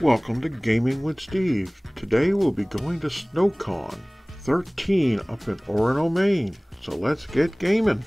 Welcome to Gaming with Steve. Today we'll be going to SnowCon 13 up in Orono, Maine. So let's get gaming.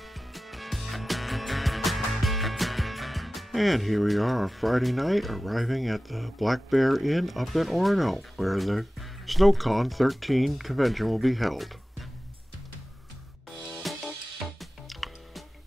And here we are on Friday night, arriving at the Black Bear Inn up in Orono, where the SnowCon 13 convention will be held.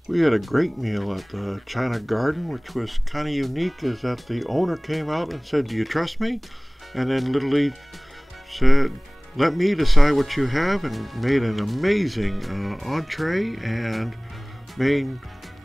We had a great meal at the China Garden, which was kind of unique, is that the owner came out and said, do you trust me? And then literally said, let me decide what you have, and made an amazing uh, entree and main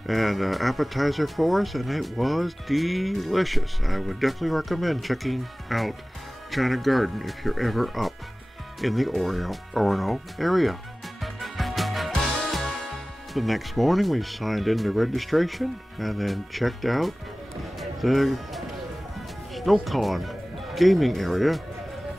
and uh, appetizer for us, and it was delicious. I would definitely recommend checking out China Garden if you're ever up in the Orono, Orono area. The next morning we signed in the registration and then checked out the SnowCon gaming area.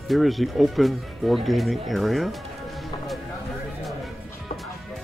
Here is the open board gaming area.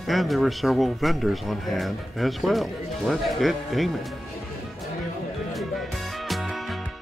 And there were several vendors on hand as well. Let's get gaming.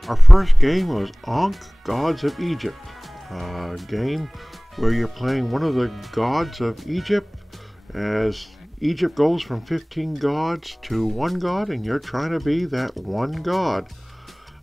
Our first game was Ankh Gods of Egypt, a game where you're playing one of the gods of Egypt as Egypt goes from 15 gods to one god, and you're trying to be that one god.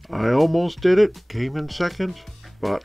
I almost did it, came in second, but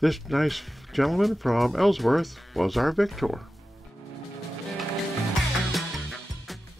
this nice gentleman from Ellsworth was our victor.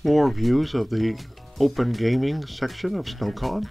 More views of the open gaming section of SnowCon.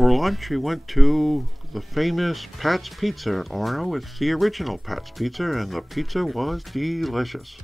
For lunch, we went to the famous Pat's Pizza in Orono. It's the original Pat's Pizza, and the pizza was delicious.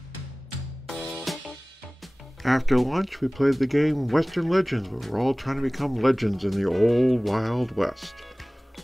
After lunch, we played the game Western Legends, where we're all trying to become legends in the old Wild West.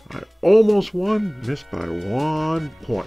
I almost won, missed by one point.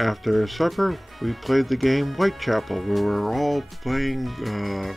After supper, we played the game Whitechapel, we were all playing uh,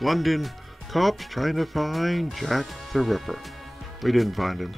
London cops trying to find Jack the Ripper. We didn't find him.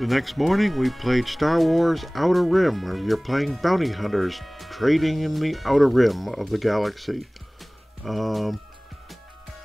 The next morning, we played Star Wars Outer Rim, where you're playing bounty hunters trading in the outer rim of the galaxy. Um,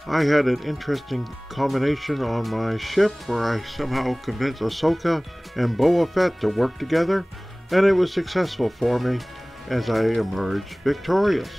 I had an interesting combination on my ship where I somehow convinced Ahsoka and Boba Fett to work together, and it was successful for me as I emerged victorious.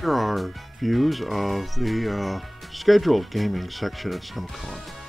Here are views of the uh, scheduled gaming section at SnowCon.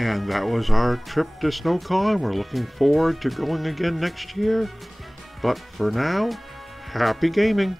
And that was our trip to SnowCon. We're looking forward to going again next year. But for now, happy gaming!